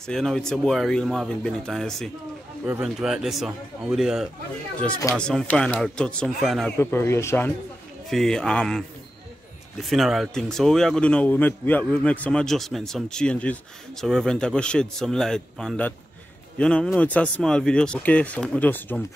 So you know it's a boy real Marvin Bennett and you see Reverend right there so and we there just pass some final touch some final preparation for um the funeral thing. So we are gonna do now we make we, are, we make some adjustments, some changes. So Reverend I go shed some light on that. You know, you know it's a small video. So, okay, so we just jump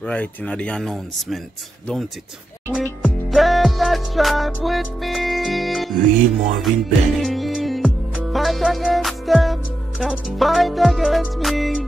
right in at the announcement, don't it? With them that strive with me. Real Marvin Bennett. Fight against them that fight against me.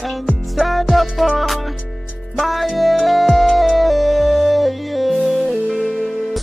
And stand up for my yeah, yeah.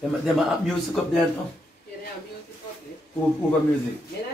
Them, them have music up there now. Yeah, they have music up there. Who, over music. Yeah,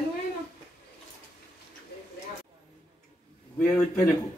I know, I know. Where with Pinnacle?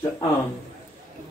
The, um,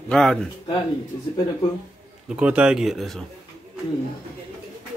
Garden. Garden, is it Pinnacle? Look out I get there so. Hmm.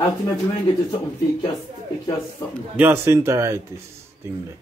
After me, if you want to get something, you cast, you cast something. Gastroenteritis thing there.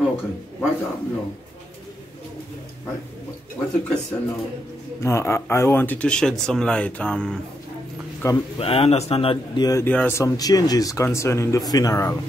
Okay. What up now? What- What's the question now? No, I, I wanted to shed some light. Um, com- I understand that there, there are some changes concerning the funeral.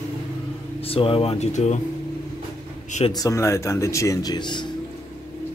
So I want you to shed some light on the changes.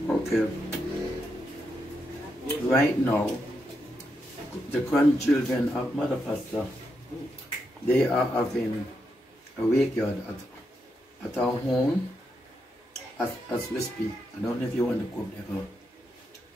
Okay. Right now, the grandchildren of Mother Pastor, they are having a wake yard at, at our home as, as we speak. I don't know if you want to go up there,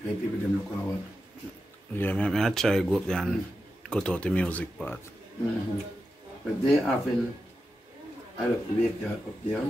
where people them look out. Yeah, may, may I try go up there and mm. Cut out the music part. Mm-hmm. But they having a little wake yard up there.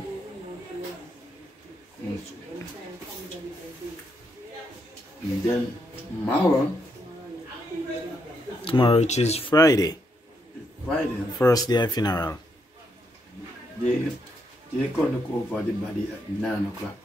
Mm. And then tomorrow, Tomorrow, which is Friday, Friday, first day of funeral. they they gonna go for the body at nine o'clock.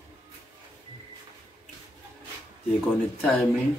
They're gonna time me,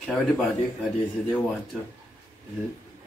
carry the body, and they say they want to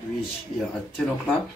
reach here at ten o'clock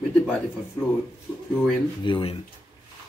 with the body for flow, flowing Viewing.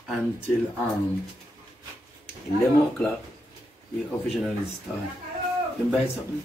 until um eleven o'clock. We officially start. You buy something?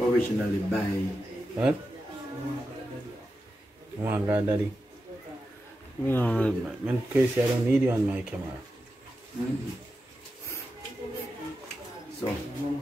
Originally buy What? Oh my god, daddy. You know, man, Casey, I don't need you on my camera. Mm. So, so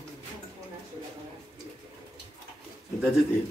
that is it.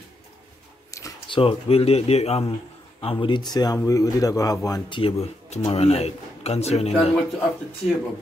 So, will they, they um, um, we did say um, we, we did go have one table tomorrow Yeah. night concerning Then that. what you have to table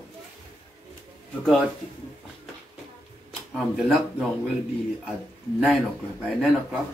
because um, the lockdown will be at 9 o'clock. By 9 o'clock,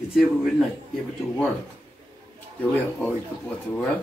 the table will not be able to work the way how it's supposed to work.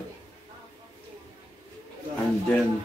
And then,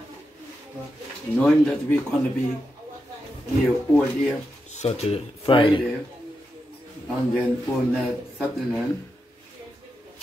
knowing that we're going to be here all day, Saturday, Friday. Friday, and then all night Saturday,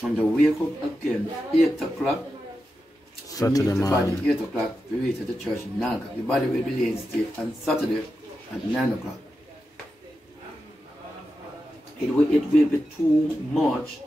and the wake up again 8 o'clock. Saturday meet the body morning. 8 o'clock, we reach at the church at 9 o'clock. The body will be laid state on Saturday at 9 o'clock. It will, it will be too much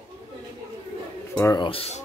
For us.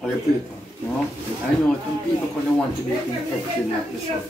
for the people, you know. I know some people gonna want to be in everything like this. So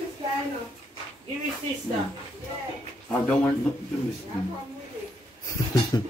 Give it, sister. I don't want nothing to do with it.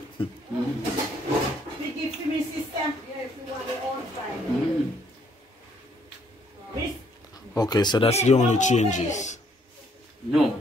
You give to me, sister. Mm. Miss, Okay, so that's the only changes. No.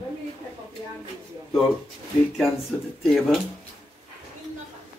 So we cancel the table,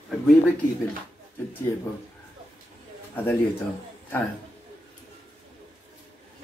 but we will keep it, the table at a later time.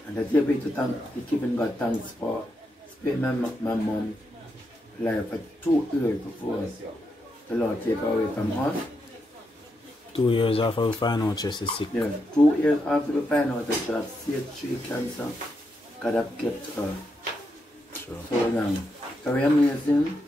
And the table to thank, we keeping God thanks for spending my, mo- my mom life for two years before the Lord take her away from us. Two years after we find out she's sick. Yeah, two years after we find out that she had stage three cancer, God have kept her. Sure. So now, very amazing.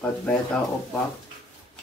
But our up back,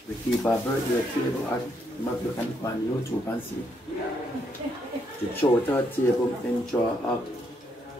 we keep our birthday table at maybe you can on YouTube and see. The show uh, our table in our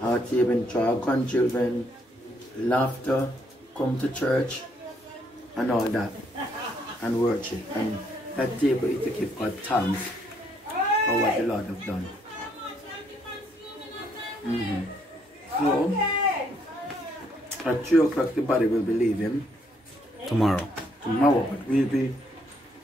our table in our grandchildren, laughter, come to church and all that and worship and that table is to give God thanks for what the Lord have done. Mhm. So at 3 o'clock the body will be leaving Tomorrow. tomorrow, but we'll be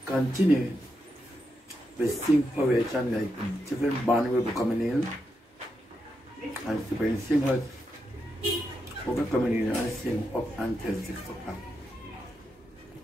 continuing with sing porridge and like different band will be coming in and different singers will be coming in and sing up until 6 o'clock.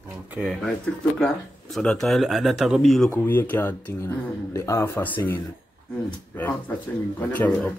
Okay. By 6 o'clock, So that I that I go be look wake yard thing, you know. The alpha singing. mm, Right. after singing, gonna Carry be up.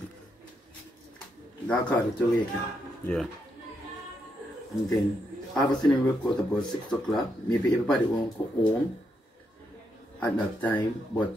that call it to wake. Yeah. And then after singing will close about 6 o'clock. Maybe everybody won't go home at that time, but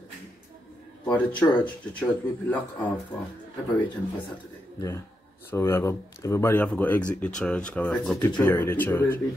for the church, the church will be locked off for preparation for Saturday. Yeah. So we are go everybody have to go exit the church because we have to go That's prepare the People church. here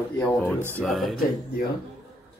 in the Outside. tent.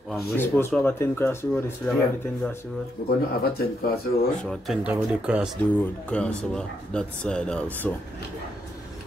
Um, we're supposed to have a 10 cross road, it's we have Yeah. a 10 cross road. We're going to have a tent cross road So a 10 to go cross the road, cross over that side also.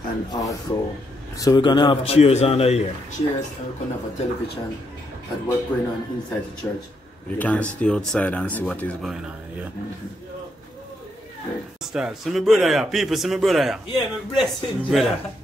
and also So we're gonna have cheers under here. chairs and we're going to have a television at what's going on inside the church. You can stay outside and see what is going on, yeah. Start. See my brother here, people, see my brother here. Yeah, man, blessings. Brother.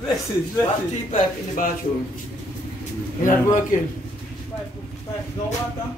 Blessings, One blessings. three pipe in the bathroom. Hmm. You're not working. Hmm. Pipe, pipe, no water.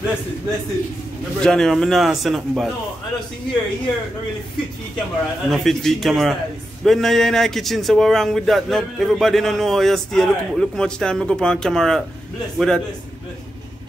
Blessings, blessings. My brother. Johnny, I'm not saying nothing bad. No, I don't see here, here, not really fit for the camera. I No fit for kitchen camera. But now you're in the kitchen, so what wrong with that? No, everybody don't know how you stay. Look, Alright. look much time you go up on camera Blessings, with that. blessings, blessings.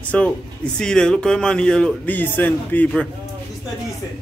So you see there, look how man here look decent people. No, it's not decent.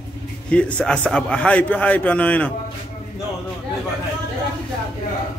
He, so, I, I, I hype you, hype you now, you know. No, no, never had.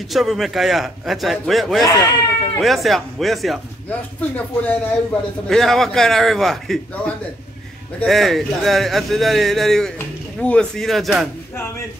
You troublemaker, yeah. That's right. Where, where you say? Where you say? Where you say? Just bring the phone in everybody. Yeah, what kind of river? That one there. Hey, that. that, that, that, that, who was you know, John? Come in.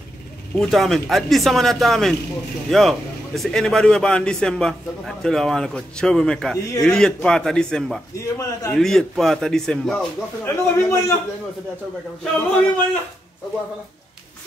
Who torment? At this man a torment. Yo, you see anybody who born December? I tell you I want to go troublemaker. You hear The that? late part of December. You hear man The attack? late part of December. Yo, go for Let me go bring money now. Let me go to the troublemaker. Show me your man. Go on, fella.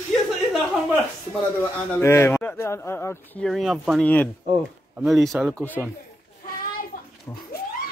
Yes, it's a hammer. Somebody do a handle. Hey, man. That- that- I- I'm hearing up on the head. Oh. I'm Elisa, look up son. Oh.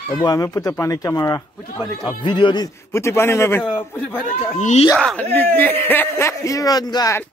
Hey boy, me put up on the camera. Put it on the A video this. Put it on him. baby. Uh, Put it on the car. Yeah, Nick. he run God.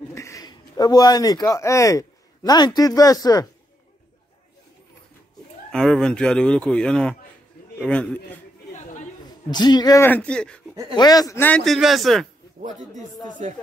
Hey boy, Nick. uh, hey, 19th verse, sir. And Reverend, we are the look, you know. Reverend. G, Reverend. T- Where's 19th verse, sir? What is this? This here?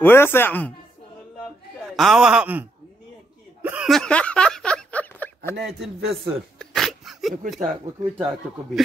Where's something? And what happened? A 19 vessel. We could talk, we could talk to Kobe.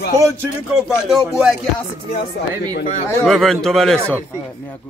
Hold Jimmy Cooper. No boy can ask me outside. Reverend Tobaleso.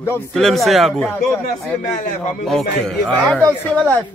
Don't Tell him say I go. Don't not save my life. I'm Okay, I don't save my life.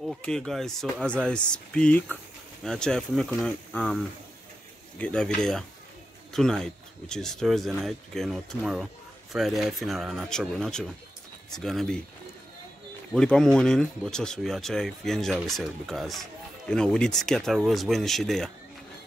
Okay, guys, so as I speak, I try to make una, um get that video tonight, which is Thursday night. Okay, you know, tomorrow, Friday, I funeral and a trouble, not true. It's gonna be only per morning, but just we are trying to enjoy ourselves because you know we did scatter rose when she there.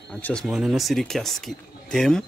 And just me, when you see the casket, them,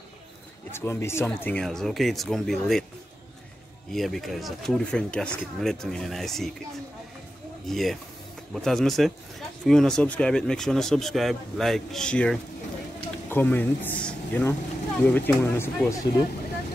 it's gonna be something else. Okay, it's gonna be lit. Yeah, because it's a two different casket, me let you and I secret. Yeah. But as I say, if you want to subscribe it, make sure you subscribe, like, share, comments, you know, do everything we're supposed to do.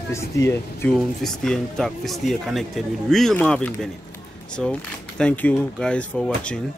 To stay tuned, to stay in touch, to stay connected with real Marvin Bennett. So, thank you guys for watching.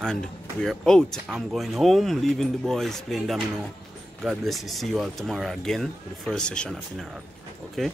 And we're out. I'm going home, leaving the boys playing domino. God bless you. See you all tomorrow again for the first session of funeral. Okay?